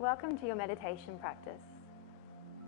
Welcome to your meditation practice.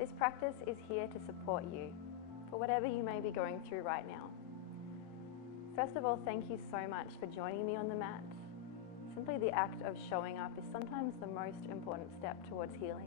This practice is here to support you for whatever you may be going through right now. First of all, thank you so much for joining me on the mat. Simply the act of showing up is sometimes the most important step towards healing.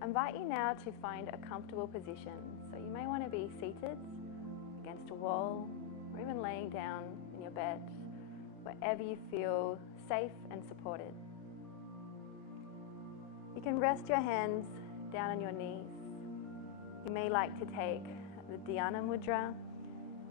I invite you now to find a comfortable position. So you may want to be seated against a wall or even laying down in your bed, wherever you feel safe and supported. You can rest your hands down on your knees. You may like to take the Dhyana Mudra.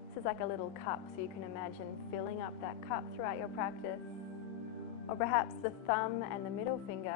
This is like a little cup, so you can imagine filling up that cup throughout your practice. Or perhaps the thumb and the middle finger.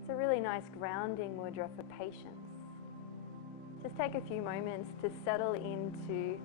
It's a really nice grounding mudra for patience. Just take a few moments to settle into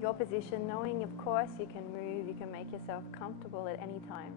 your position, knowing, of course, you can move, you can make yourself comfortable at any time.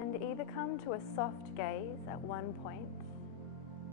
And either come to a soft gaze at one point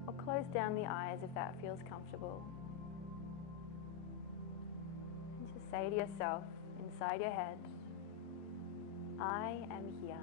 or close down the eyes if that feels comfortable. And just say to yourself inside your head, I am here.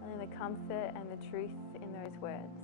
Feeling the comfort and the truth in those words.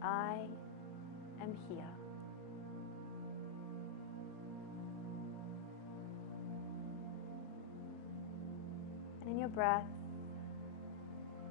I am here. Your breath,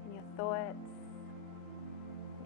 in your thoughts,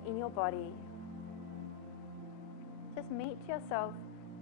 in your body, just meet yourself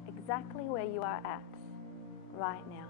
exactly where you are at right now.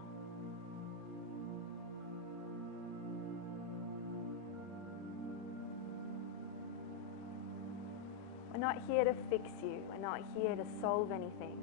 We're not here to fix you, we're not here to solve anything,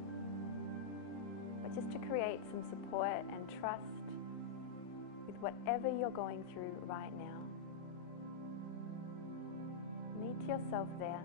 but just to create some support and trust with whatever you're going through right now. Meet yourself there.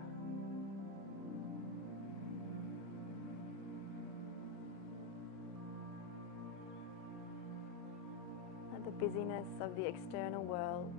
Let the busyness of the external world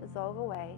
dissolve away.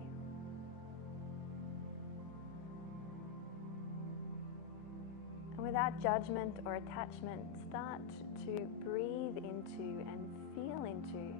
And without judgment or attachment, start to breathe into and feel into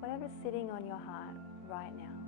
whatever's sitting on your heart right now.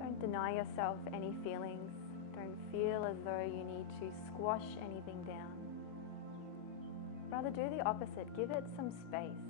Don't deny yourself any feelings. Don't feel as though you need to squash anything down. Rather do the opposite, give it some space.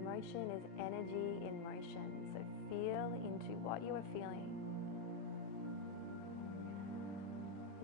Emotion is energy in motion, so feel into what you are feeling.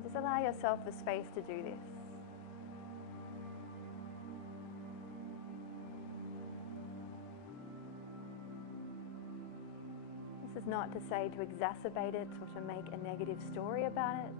Just allow yourself the space to do this. This is not to say to exacerbate it or to make a negative story about it,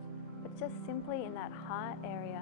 but just simply in that heart area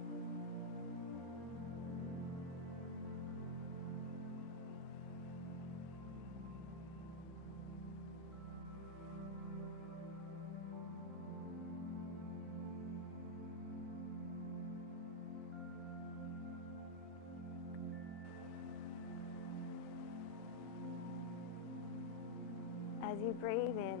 As you breathe in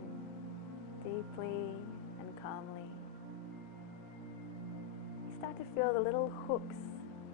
deeply and calmly, you start to feel the little hooks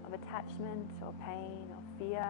of attachment or pain or fear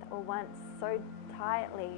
that were once so tightly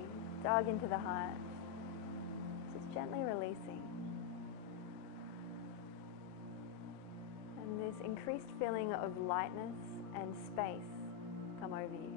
dug into the heart, just gently releasing. And this increased feeling of lightness and space come over you.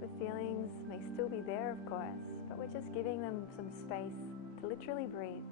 The feelings may still be there, of course, but we're just giving them some space to literally breathe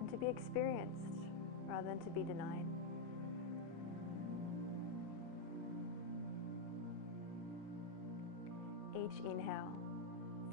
and to be experienced rather than to be denied. Each inhale,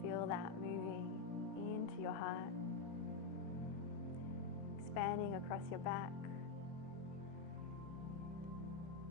feel that moving into your heart, expanding across your back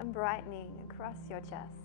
and brightening across your chest.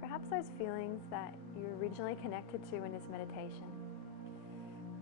Perhaps those feelings that you originally connected to in this meditation,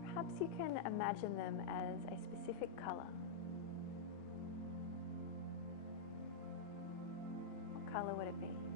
perhaps you can imagine them as a specific color. What color would it be?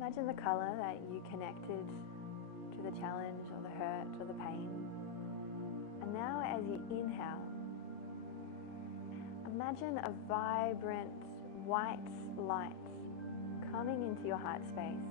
Imagine the color that you connected to the challenge or the hurt or the pain. And now, as you inhale, imagine a vibrant white light coming into your heart space.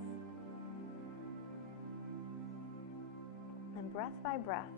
And breath by breath,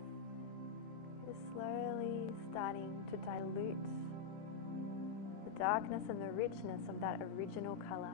you're slowly starting to dilute the darkness and the richness of that original color.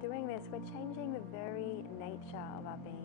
Doing this, we're changing the very nature of our being.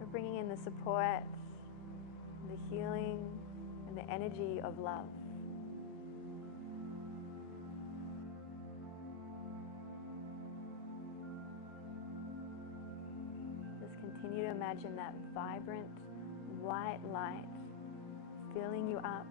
We're bringing in the support, the healing, and the energy of love. Just continue to imagine that vibrant white light filling you up,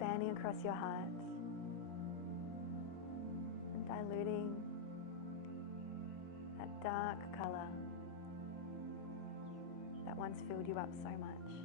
expanding across your heart, and diluting that dark color that once filled you up so much.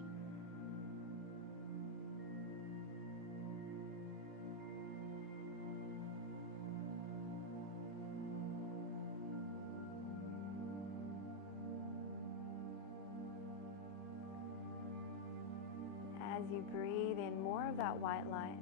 As you breathe in more of that white light,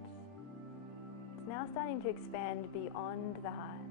it's now starting to expand beyond the heart.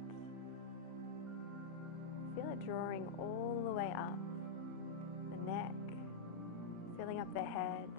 Feel it drawing all the way up the neck, filling up the head,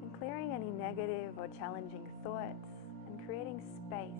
and clearing any negative or challenging thoughts and creating space,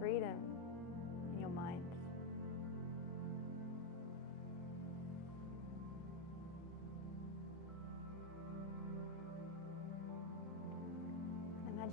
freedom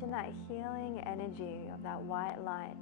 Imagine that healing energy of that white light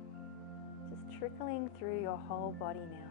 just trickling through your whole body now.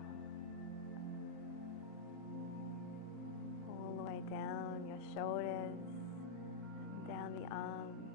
All the way down your shoulders, down the arms,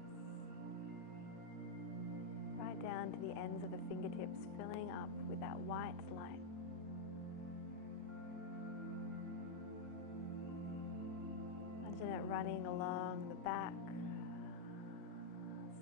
right down to the ends of the fingertips, filling up with that white light. Imagine it running along the back,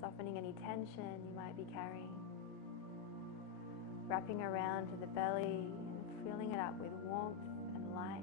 softening any tension you might be carrying, wrapping around to the belly and filling it up with warmth and light.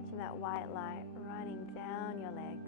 Imagine that white light running down your legs,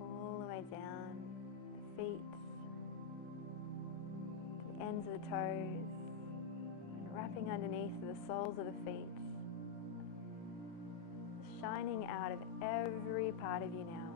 all the way down the feet, to the ends of the toes, and wrapping underneath the soles of the feet shining out of every part of you now.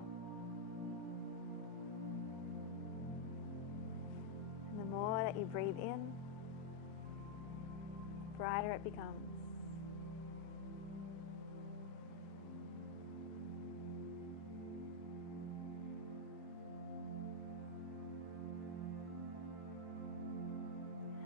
And the more that you breathe in, brighter it becomes.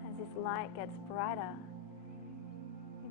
As this light gets brighter,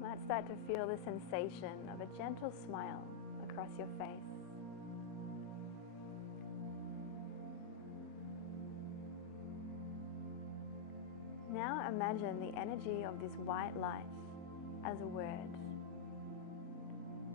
might start to feel the sensation of a gentle smile across your face. Now imagine the energy of this white light as a word.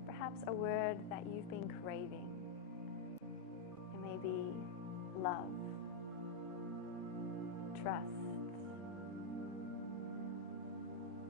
Perhaps a word that you've been craving. It may be love, trust,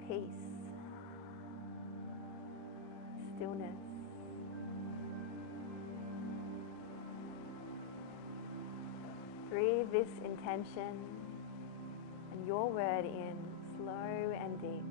peace stillness. Breathe this intention and your word in slow and deep.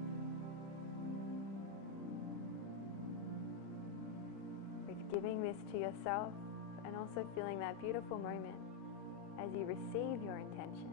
With giving this to yourself and also feeling that beautiful moment as you receive your intention,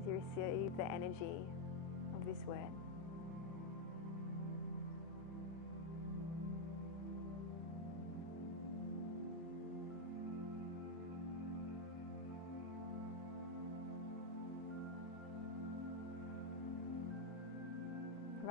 as you receive the energy of this word.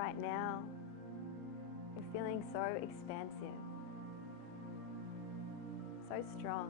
Right now, you're feeling so expansive, so strong,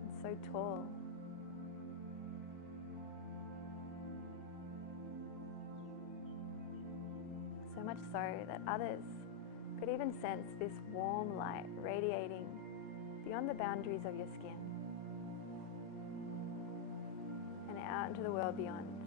and so tall. So much so that others could even sense this warm light radiating beyond the boundaries of your skin and out into the world beyond.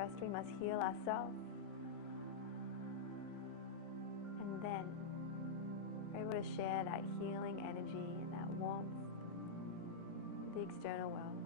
First, we must heal ourselves, and then we're able to share that healing energy and that warmth with the external world.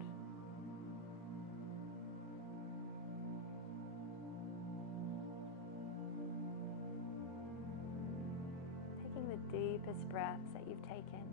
Taking the deepest breaths that you've taken,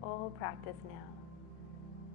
all practice now.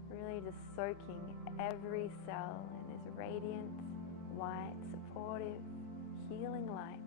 Really just soaking every cell in this radiant, white, supportive, healing light.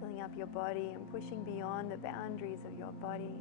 Filling up your body and pushing beyond the boundaries of your body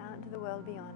out into the world beyond.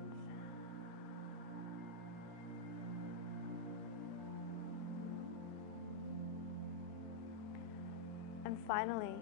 And finally,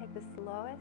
take the slowest,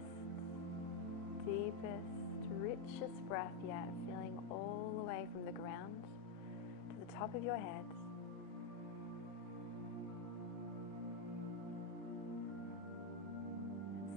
deepest, richest breath yet, feeling all the way from the ground to the top of your head.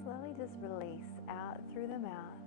Slowly just release out through the mouth.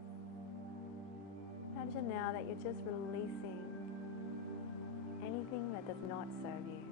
Imagine now that you're just releasing anything that does not serve you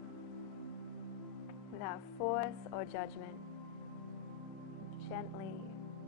without force or judgment. Gently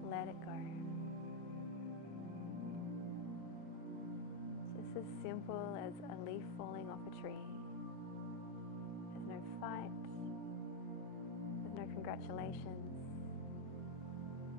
let it go. As simple as a leaf falling off a tree. There's no fight, there's no congratulations.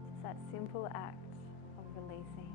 Just that simple act of releasing.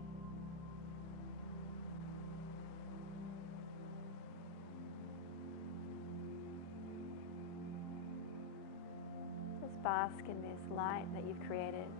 Just bask in this light that you've created.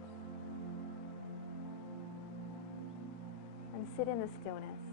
And sit in the stillness.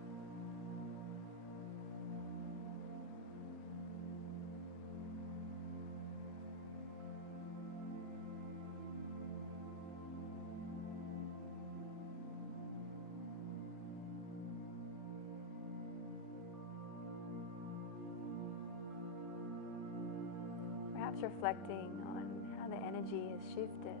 Perhaps reflecting on how the energy has shifted.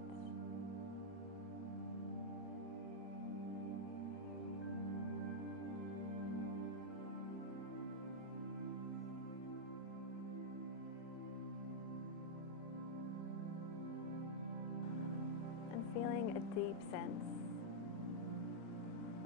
And feeling a deep sense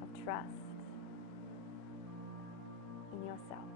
of trust in yourself.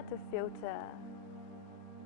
start to filter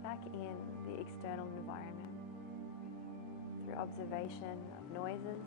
back in the external environment through observation of noises,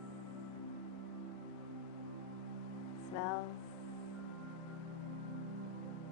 smells,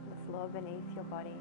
the floor beneath your body.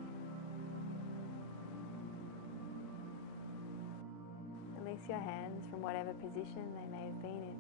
Release your hands from whatever position they may have been in.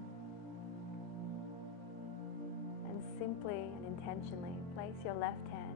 And simply and intentionally place your left hand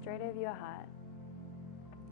straight over your heart,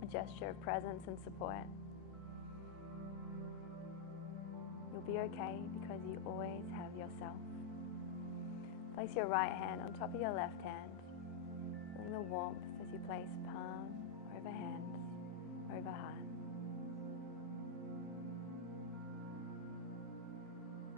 a gesture of presence and support. You'll be okay because you always have yourself. Place your right hand on top of your left hand, feeling the warmth as you place palm over hand, over heart.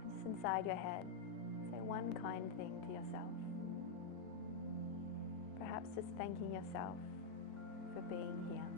And just inside your head, say one kind thing to yourself. Perhaps just thanking yourself for being here.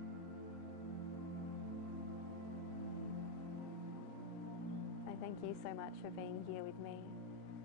I thank you so much for being here with me,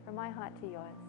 from my heart to yours.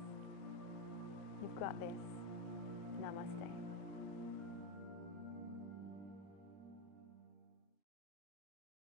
You've got this. Namaste.